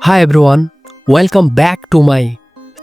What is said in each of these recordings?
Hi everyone welcome back to my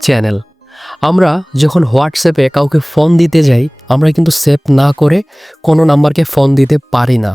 channel আমরা যখন হোয়াটসঅ্যাপে কাউকে ফোন দিতে যাই, আমরা কিন্তু সেভ না করে কোনো নাম্বারকে ফোন দিতে পারি না।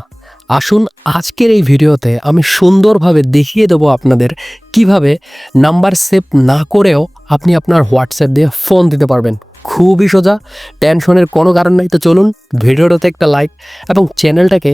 আসুন আজকের এই ভিডিওতে আমি সুন্দরভাবে দেখিয়ে দেবো আপনাদের কীভাবে নাম্বার সেভ না করেও আপনি আপনার হোয়াটসঅ্যাপ দিয়ে ফোন দিতে পারবেন। খুবই সোজা, টেনশনের কোনো কারণ নেই। তো চলুন ভিডিওটাতে একটা লাইক এবং চ্যানেলটাকে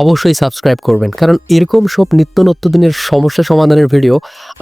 অবশ্যই সাবস্ক্রাইব করবেন। কারণ এরকম সব নিত্য নত্য দিনের সমস্যা সমাধানের ভিডিও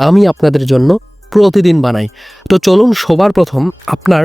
আমি আপনাদের জন্য প্রতিদিন বানাই। তো চলুন সবার প্রথম আপনার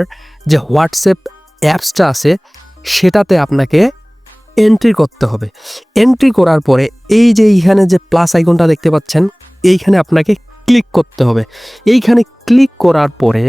যে হোয়াটসঅ্যাপ অ্যাপসটা আছে, সেটাতে আপনাকে এন্ট্রি করতে হবে। এন্ট্রি করার পরে এই যে এইখানে যে প্লাস আইকনটা দেখতে পাচ্ছেন, এইখানে আপনাকে ক্লিক করতে হবে। এইখানে ক্লিক করার পরে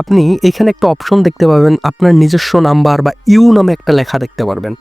আপনি এখানে একটা অপশন দেখতে পাবেন, আপনার নিজস্ব নাম্বার বা ইউ নামে একটা লেখা দেখতে পারবেন।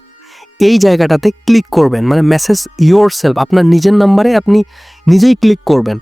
এই জায়গাটাতে ক্লিক করবেন মানে মেসেজ ইয়োর সেলফ আপনার নিজের নাম্বারে আপনি নিজেই ক্লিক করবেন।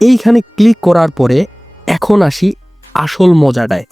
এইখানে ক্লিক করার পরে এখন আসি আসল মজাটায়।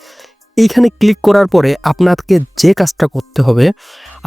এইখানে ক্লিক করার পরে আপনাকে যে কাজটা করতে হবে,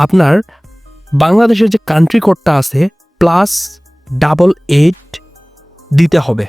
আপনার বাংলাদেশের যে কান্ট্রি কোডটা আছে প্লাস ডাবল এইট দিতে হবে।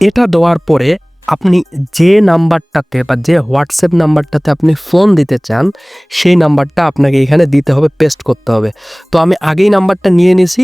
এটা দেওয়ার পরে আপনি যে নাম্বারটাতে বা যে হোয়াটসঅ্যাপ নাম্বারটাতে আপনি ফোন দিতে চান, সেই নাম্বারটা আপনাকে এখানে দিতে হবে, পেস্ট করতে হবে। তো আমি আগেই নাম্বারটা নিয়ে নিয়েছি,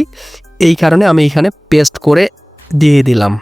এই কারণে আমি এখানে পেস্ট করে দিয়ে দিলাম।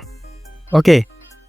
ওকে?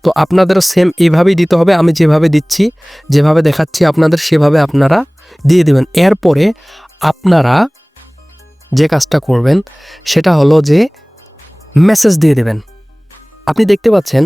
তো আপনাদেরও সেম এইভাবেই দিতে হবে, আমি যেভাবে দিচ্ছি, যেভাবে দেখাচ্ছি আপনাদের, সেভাবে আপনারা দিয়ে দেবেন। এরপরে আপনারা যে কাজটা করবেন, সেটা হলো যে মেসেজ দিয়ে দেবেন। আপনি দেখতে পাচ্ছেন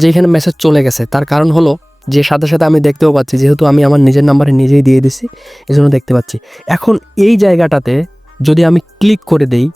যে এখানে মেসেজ চলে গেছে। তার কারণ হলো যে সাথে সাথে আমি দেখতেও পাচ্ছি, যেহেতু আমি আমার নিজের নাম্বারে নিজেই দিয়ে দিছি এই জন্য দেখতে পাচ্ছি। এখন এই জায়গাটাতে যদি আমি ক্লিক করে দেই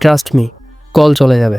ট্রাস্ট মি কল চলে যাবে।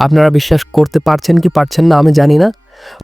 আপনারা বিশ্বাস করতে পারছেন কি পারছেন না আমি জানি না,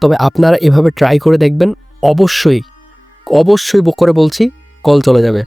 তবে আপনারা এভাবে ট্রাই করে দেখবেন, অবশ্যই অবশ্যই করে বলছি কল চলে যাবে।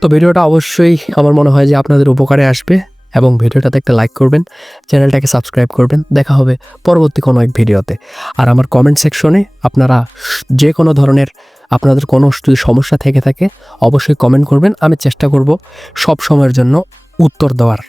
তো ভিডিওটা অবশ্যই আমার মনে হয় যে আপনাদের উপকারে আসবে। এবং ভিডিওটাতে একটা লাইক করবেন চ্যানেলটাকে সাবস্ক্রাইব করবেন। দেখা হবে পরবর্তী কোনো এক ভিডিওতে। আর আমার কমেন্ট সেকশনে আপনারা যে কোনো ধরনের আপনাদের কোনো যদি সমস্যা থেকে থাকে, অবশ্যই কমেন্ট করবেন। আমি চেষ্টা করব সব সময়ের জন্য উত্তর দেওয়ার।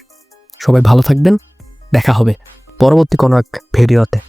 সবাই ভালো থাকবেন। দেখা হবে পরবর্তী কোনো এক ভিডিওতে।